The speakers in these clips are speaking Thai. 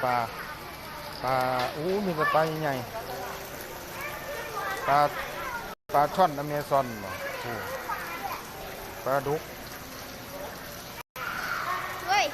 สุ่มปลาปลาอู้มีแต่ปลาใหญ่ๆปลาปลาช่อนอเมซอนบ่โอ้ปลาดุกเฮ้ย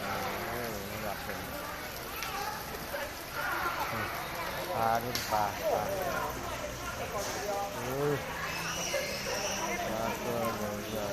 โอ้ไม่อยากเป็นปลาที่ปลาปลาเฮ้ยปลาตัวใหญ่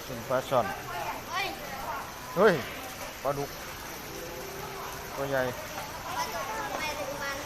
ๆสุ่มปลาช่อนเฮ้ย เฮ้ยปลาดุกตัวใหญ่มันทำไมถึงมัน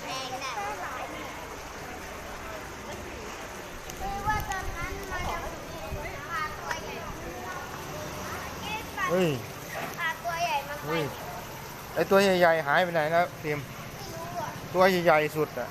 แพงๆได้คือว่าตอนนั้นมันจะมีปลาตัวใหญ่ปลาเฮ้ยปลาตัวใหญ่มันไปไอตัวใหญ่ๆหายไปไหนนะพิมพ์ไม่รู้อะตัวใหญ่ๆสุดอะ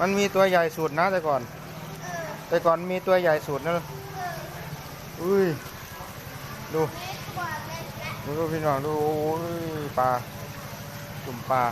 มันมีตัวใหญ่สุดนะแต่ก่อน แต่ก่อนมีตัวใหญ่สุดนะอุ้ย ดูดูดูพี่น้องดูโอ้ยปลาจุ่มปลา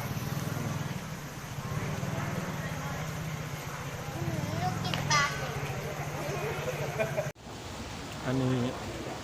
อันนี้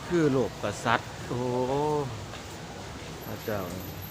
คือโลกกษัตริย์โอ้พระเจ้า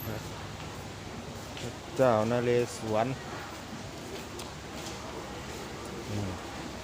พระเจ้านเรศวร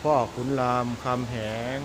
พ่อขุนรามคำแหง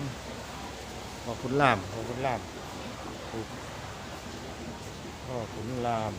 พ่อขุนรามพ่อขุนราม พ่อขุนราม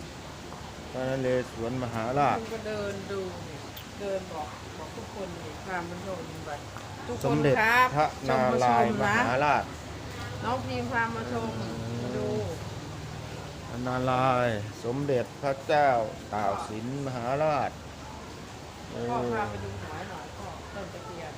พระนเรศวรมหาราช คุณก็เดินดูนี่เดินบอกบอกทุกคนนี่ความมันโดนไปทุกสคมนเด็จครับพระชนามมาลายชมมนะหาราชน้องพิมพ์พามาชมมาดูพระนารายณ์สมเด็จพระเจ้าตากสินมหาราชเอพ่ออพาไปดูหอยหน่อยพ่อต้นตะเคียน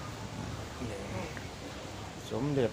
สมเด็จ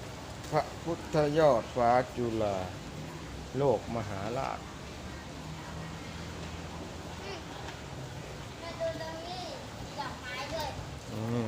พระพุทธยอดฟ้าจุฬา โลกมหาราชมาดูตรงนี้ดอกไม้ด้วยอืม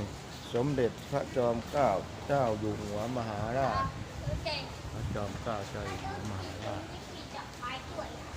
สมเด็จพระจอมเกล้าเจ้าอยู่หัวมหาราชดูเก่งพระจอมเกล้าเจ้าอยู่หัวมหาราชวิธีดอกไม้ด้วยอะ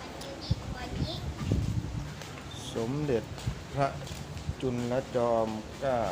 มันจะดีกว่านี้สมเด็จพระจุลจอมเกล้า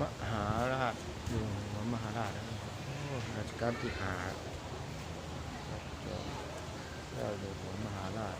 มหาราชอยู่หัวมหาราชนะโอ้ รัชกาลที่หาพระจอมเกล้าอยู่หัวมหาราช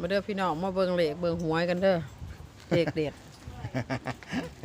มาเด้อพี่น้องมาเบิ่งเหล็กเบิ่งหวยกันเด้อเหล็กเด็ด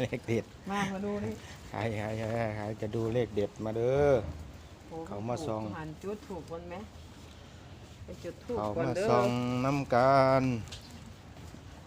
เลขเด็ด มามาดูนี่ใครใครใครใครจะดูเลขเด็ดมาเด้อ เขามาส่อง หันจุดถูกคนไหมไปจุดถูกเขาก่อนมาเด้อ ส่องน้ำกัน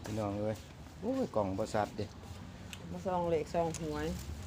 พี่น้องเอ้ย อ้ยกล่องบริษัทดิมาส่องเหล็กส่องหวย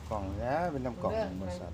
กล่องแล้วเป็นน้ำกล่องบริษัท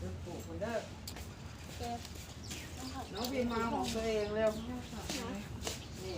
จุดถูกคนเด้อน้องพิมพ์มาของตัวเองเร็วนี่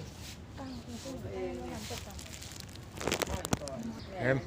ของตัวเองเนี่ยเอ็ม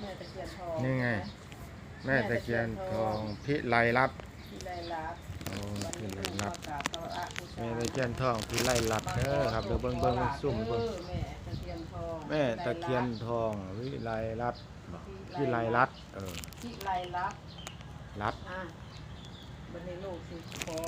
แม่ตะเคียนทองนี่ไง แม่ตะเคียนทองพิไลรัตน์ที่ได้รับโอ้วันพินี้ไลลูกรัมาตน์ก ราบต่ออะบูชาแม่ตะเคียนทองพิไลรัตน์เด้อครับเดี๋ยวเบิ่งเบิ่งซุ่มเบิ่งแม่ตะเคียนทองแม่ตะเคียนทองวิไลรัตน์พิไลรัตน์เออที่ไรรับรัตน์อะวันนี้ลูกสิขอ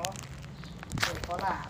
ลูกขอลาบ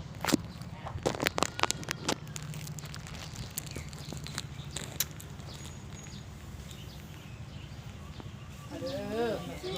มาเด้อ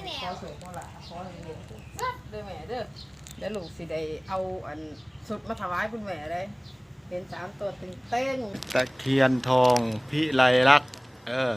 แม่ขอสวยขอลาบขอให้เห็นเด้อแม่เด้อ เดี๋ยวลูกสิได้เอาอันสุดมาถวายคุณแม่เลยเป็นสามตัวตึงเต้งตะเคียนทองพิไลรักษ์เออ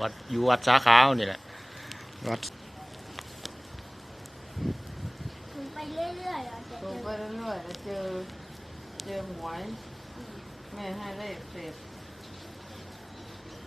วัดอยู่วัดสาขาวนี่แหละ วัดมันไปเรื่อยๆอะจะลเจงอไปเรื่อยๆแล้วเจอ เจอหวยแม่ให้เลขเสร็จ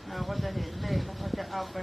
เราก็จะเห็นเลขแล้วก็จะเอาไป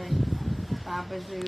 ตามไปซื้อ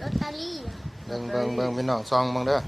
ลอตเตอรี่อะ เบิ่งเบิ่งเบิ่งพี่น้องซองเบิ่งเด้อ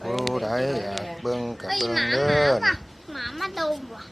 โอ้ได้อยากเบิ่งกับเฮ้ยเบิ่หงมาหเด้มาอว่ะหมามาดมว่ะ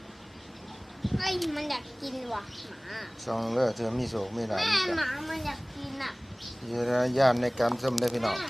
เฮ้ยมันอยากกินว่ะหมาซองเด้อเธอมีโศกมีหลายแม่มีหมามันอยากกินอะพิจารณญาณในการชมได้อพี่น้องแม่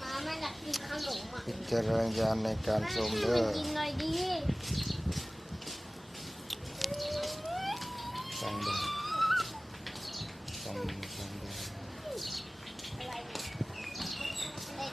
หมามันอยากกินขนมอะพิจารณญาณในการแม่ชมให้เด้อมันกินหน่อยดิ ซองเด้อซองซองเด้อ อะไรเนี่ยเลข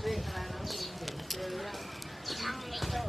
เลขอะไรนะคุณเห็นเจอยัง ช่างไม่เจอ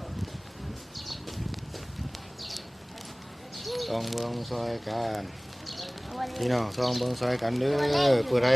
ซองเบิงซอยกันพี่น้องซองเบิงซอยกันเด้อผู้ใด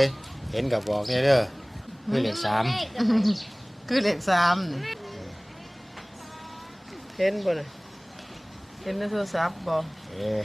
เห็นกับบอกแน่เด้อคือเลขสามคือเลขสามเห็นบ่น่ะเห็นในโทรศัพท์บ่เอ๊ะ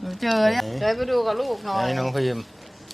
หนูเจอเนี่ยเดี๋ยวไปดูกับลูกหน่อไหนยน้องพิม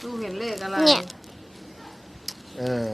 ลูกเห็นเลขอะไรเนี่ยเออ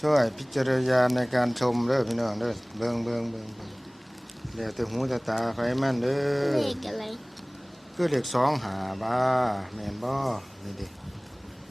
ช่วยพิจารณาในการชมเด้อพี่น้องเด้อเบิ่งเบิ่งเบิ่งเบิ่ง เดี๋ยวแต่หูแต่ตาไฟมันเด้อเลขอะไรคือเลขสองหาบ้าแม่นบ่นี่ดิ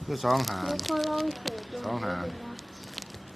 คือสองหาแล้วก็ลองถือดูสองหา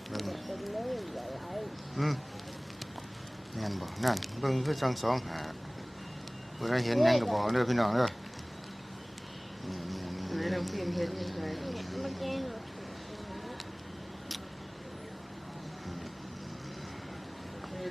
เบิ่งเป็นเลขอะไรอืมแม่นบ่นั่นเบิ่งคือสองสองหาผู้ใดเห็นหยังก็บอกเด้อพี่น้องเด้อนี่นี่ไหนนี่น้องพิมพ์เห็นยังไงเนี่ยเมื่อกี้หนู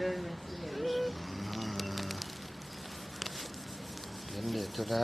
ถือนี่เลยเนี่ยเห็นเลขอืมเห็นเลขเท่าได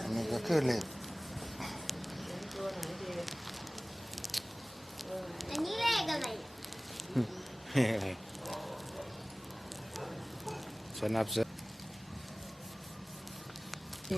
อันนี้ก็คือเลขตัวไหนดีอันนี้เลขอะไรอะไรสนับสนุน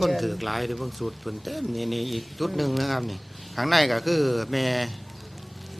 คนถือกหลายเด้อเบิ่งสูตรเพิ่นเต็มนี่นี่อีกจุดหนึงนะครับนี่ข้างในก็คือแม่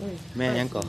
อุ้ยแม่ยังก่อน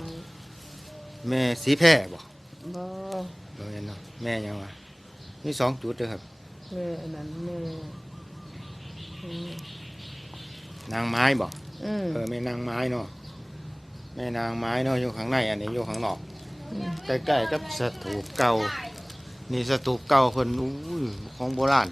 แม่สีแพร่บ่ บ่บ่เห็นเนาะแม่ยังวะมีสองจุดเด้อครับแม่อันนั้นแม่อืมนางไม้บ่อืมเออแม่นางไม้เนาะแม่นางไม้เนาะอยู่ข้างในอันนี้อยู่ข้างนอกใกล้ๆกับสถูปเก่านี่สถูปเก่าเพิ่นอู้ยของโบราณ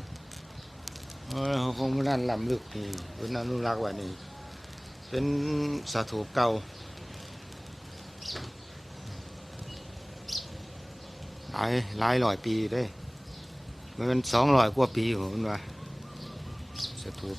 เออของโบราณล้ำลึกนี่เพิ่นอนุรักษ์ไว้นี่เป็นสถูปเก่า หลายหลายร้อยปีเด้ มันสองร้อยกว่าปีผมว่าสถูป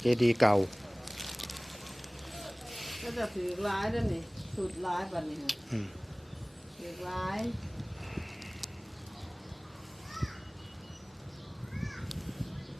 เจดีย์เก่าก็จะถือร้ายด้วยนี่สุดร้ายปันนี้ฮะอืมถือร้าย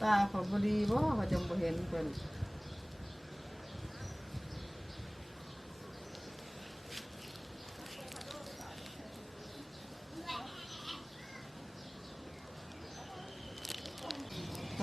ตาเขอพอดีบ่เขาจะบ่เห็นเป็น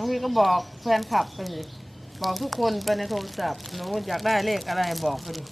พี่ก็บอกแฟนคลับไปสิบอกทุกคนไปในโทรศัพท์หนูอยากได้เลขอะไรบอกไปดิ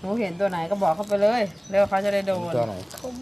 หนูเห็นตัวไหนก็บอกเขาไปเลยเร็วเขาจะได้โดนตัวไหนผม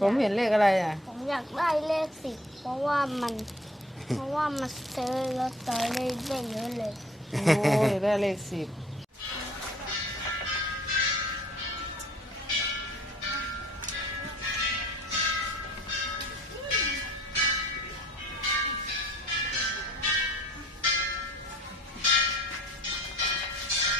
ผมเห็นเลขอะไรอะ ผมอยากได้เลขสิบเพราะว่ามัน เพราะว่ามันซื้อลอตเตอรี่ได้เยอะเลยโอ้ยได้เลขสิบ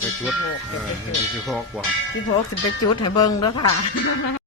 ได้แล้วเอาไปจุดเออนี่สิบหกกว่าพี่โพกสิไปจุดให้เบิ่งแล้วค่ะ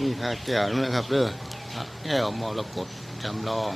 นี่พระแก้วนี่นะครับเด้อพระแก้วมรกตจำลอง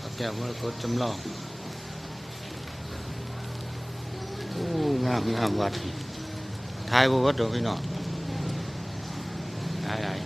พระแก้วมรกตจำลองโอ้งามงามวัดทายบ่วัดดอกพี่น้องหลายหลาย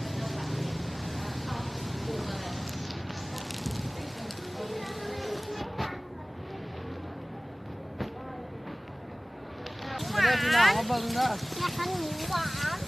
มาได้พี่น้องมาเบิ่งเด้อเนี่ยขนมหวาน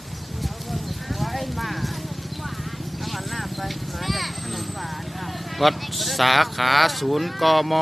ไว้มาหวานเอาหันหน้าไปมาจากขนมหวานอะวัดสาขาศูนย์กม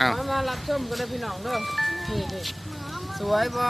อ้าวมามารับชมกันเลยพี่น้องเด้อนี่นี่สวยบ่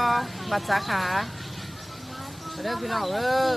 บัตรสาขามาเด้อพี่น้องเด้อ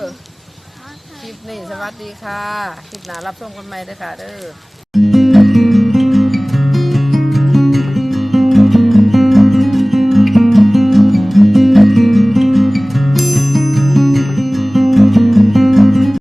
คลิปนี้สวัสดีค่ะ คลิปหน้ารับชมกันใหม่เด้อค่ะเด้อ